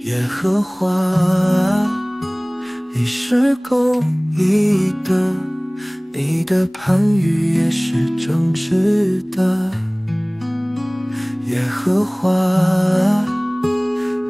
耶和华，你是公义的，你的判语也是正直的。耶和华，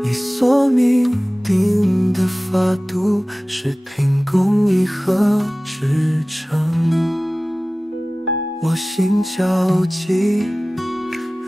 你所命定的法度是凭公义和至诚。我心焦急，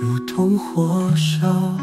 如同火烧。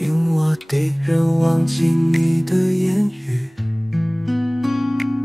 因我敌人忘记你的言语，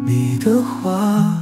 你的话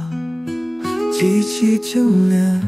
极其精炼，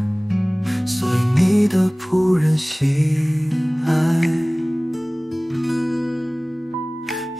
随你的仆人喜爱。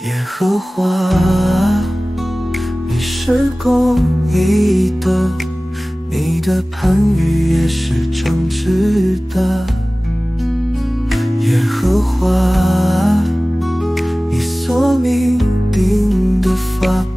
耶和华，你是公义的，你的判语也是真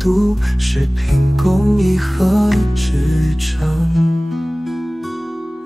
度是凭公义和至诚。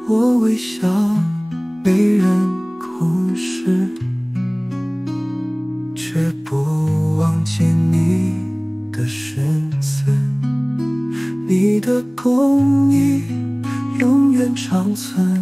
我微笑，没人哭时，却不忘记你的誓词。你的公义永远长存。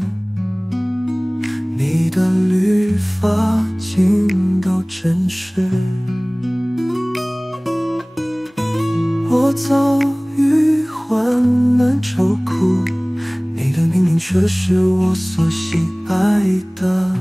你的律法尽都真实，我遭遇患难愁苦，你的命令却是我所喜爱的。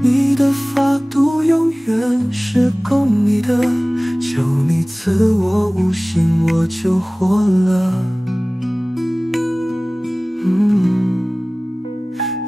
你的法度永远是公义的，求你赐我悟性，我就活了。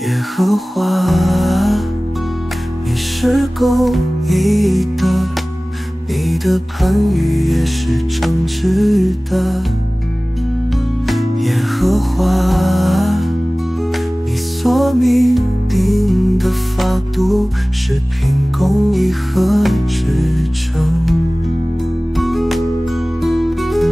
耶和华，你是公义的，你的判语也是正直的。耶和华，你所命定的法度是凭公义和至诚。